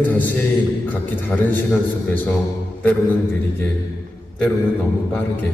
다시 각기 다른 시간 속에서 때로는 느리게, 때로는 너무 빠르게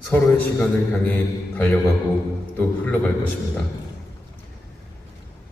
서로의 시간을 향해 달려가고 또 흘러갈 것입니다.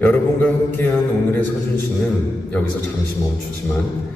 여러분과 함께한 오늘의 서준 씨는 여기서 잠시 멈추지만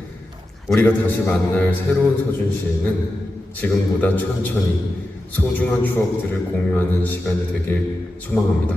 우리가 다시 만날 새로운 서준 씨에는 지금보다 천천히 소중한 추억들을 공유하는 시간이 되길 소망합니다.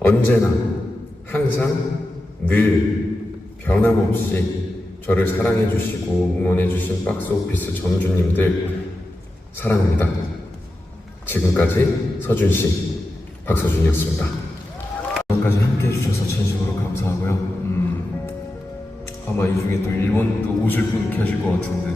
언제나 항상 늘 변함없이 저를 사랑해 주시고 응원해 주신 박스 오피스 전주님들 사랑합니다. 지금까지 서준 씨, 박서준이었습니다. 오늘까지 함께 해주셔서 진심으로 감사하고요. 음, 아마 이 중에 또 일본도 오실 분 계실 것 같은데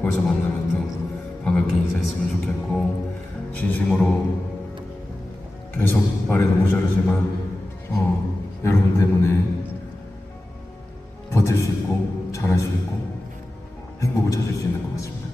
거기서 만나면 또 반갑게 인사했으면 좋겠고 진심으로 계속 말이 너무 자르지만 어, 여러분 때문에 행복을 찾을 수 있는 것 같습니다.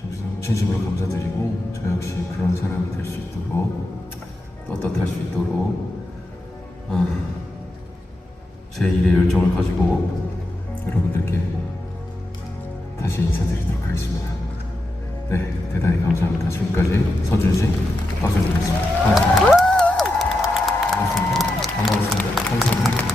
진심- 진심으로 감사드리고 저 역시 그런 사람이 될 수 있도록 떳떳할 수 있도록 아, 제 일에 열정을 가지고 여러분들께 다시 인사드리도록 하겠습니다. 네, 대단히 감사합니다. 지금까지 서준 씨, 박서준이었습니다. 고맙습니다. 반갑습니다. 반갑습니다. 감사합니다.